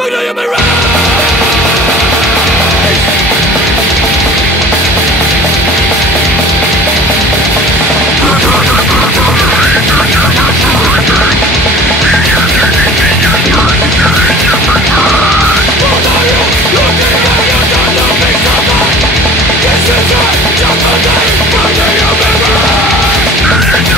Murder you, my Mirage!